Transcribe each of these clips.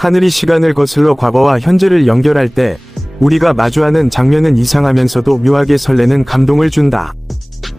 하늘이 시간을 거슬러 과거와 현재를 연결할 때 우리가 마주하는 장면은 이상하면서도 묘하게 설레는 감동을 준다.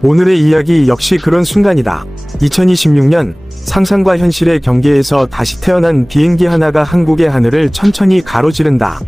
오늘의 이야기 역시 그런 순간이다. 2026년 상상과 현실의 경계에서 다시 태어난 비행기 하나가 한국의 하늘을 천천히 가로지른다.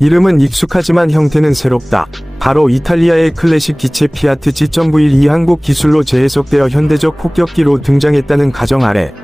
이름은 익숙하지만 형태는 새롭다. 바로 이탈리아의 클래식 기체 피아트 G.V1이 한국 기술로 재해석되어 현대적 폭격기로 등장했다는 가정 아래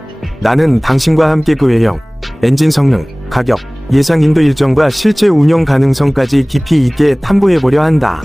나는 당신과 함께 그 외형, 엔진 성능, 가격, 예상 인도 일정과 실제 운영 가능성까지 깊이 있게 탐구해보려 한다.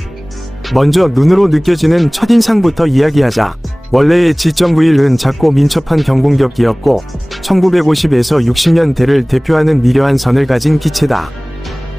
먼저 눈으로 느껴지는 첫인상부터 이야기하자. 원래의 G.V1은 작고 민첩한 경공격기였고 1950에서 60년대를 대표하는 미려한 선을 가진 기체다.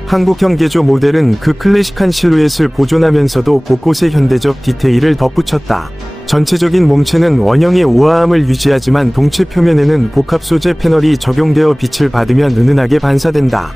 한국형 개조 모델은 그 클래식한 실루엣을 보존하면서도 곳곳에 현대적 디테일을 덧붙였다. 전체적인 몸체는 원형의 우아함을 유지하지만 동체 표면에는 복합 소재 패널이 적용되어 빛을 받으면 은은하게 반사된다.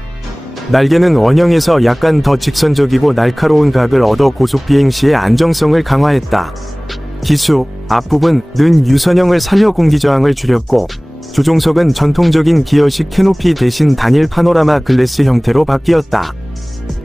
날개는 원형에서 약간 더 직선적이고 날카로운 각을 얻어 고속 비행 시의 안정성을 강화했다. 기수, 앞부분은 유선형을 살려 공기 저항을 줄였고, 조종석은 전통적인 기어식 캐노피 대신 단일 파노라마 글래스 형태로 바뀌었다.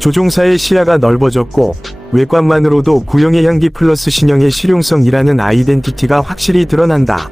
조종사의 시야가 넓어졌고, 외관만으로도 구형의 향기 플러스 신형의 실용성이라는 아이덴티티가 확실히 드러난다.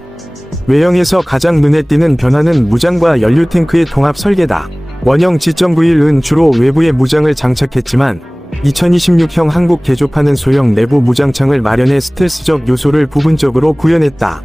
외형에서 가장 눈에 띄는 변화는 무장과 연료 탱크의 통합 설계다. 원형 G.91은 주로 외부에 무장을 장착했지만 2026형 한국 개조파는 소형 내부 무장창을 마련해 스텔스적 요소를 부분적으로 구현했다.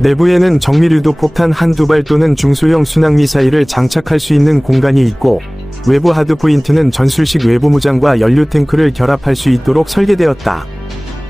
내부에는 정밀유도 폭탄 한두 발 또는 중소형 순항미사일을 장착할 수 있는 공간이 있고 외부 하드포인트는 전술식 외부 무장과 연료 탱크를 결합할 수 있도록 설계되었다.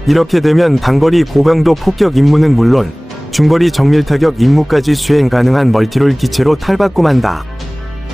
이렇게 되면 단거리 고강도 폭격 임무는 물론 중거리 정밀 타격 임무까지 수행 가능한 멀티롤 기체로 탈바꿈한다.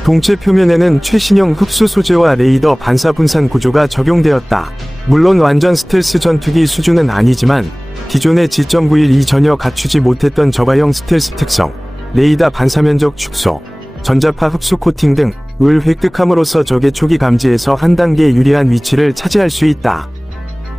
동체 표면에는 최신형 흡수 소재와 레이더 반사 분산 구조가 적용되었다. 물론 완전 스텔스 전투기 수준은 아니지만 기존의 G.91이 전혀 갖추지 못했던 저가형 스텔스 특성, 레이더 반사 면적 축소, 전자파 흡수 코팅 등 을 획득함으로써 적의 초기 감지에서 한 단계 유리한 위치를 차지할 수 있다.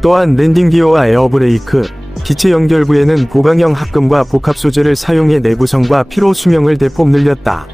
또한 랜딩 기어와 에어브레이크, 기체 연결부에는 보강형 합금과 복합 소재를 사용해 내구성과 피로 수명을 대폭 늘렸다.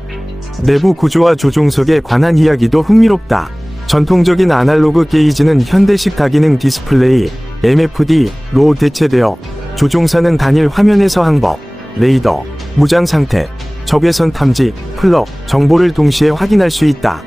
내부 구조와 조종석에 관한 이야기도 흥미롭다. 전통적인 아날로그 게이지는 현대식 다기능 디스플레이, MFD로 대체되어 조종사는 단일 화면에서 항법, 레이더, 무장 상태, 적외선 탐지, 플럭, 정보를 동시에 확인할 수 있다.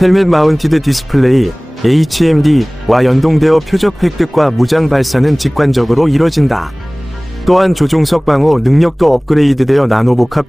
헬멧 마운티드 디스플레이, HMD와 연동되어 표적 획득과 무장 발사는 직관적으로 이뤄진다. 또한 조종석 방어 능력도 업그레이드되어 나노복합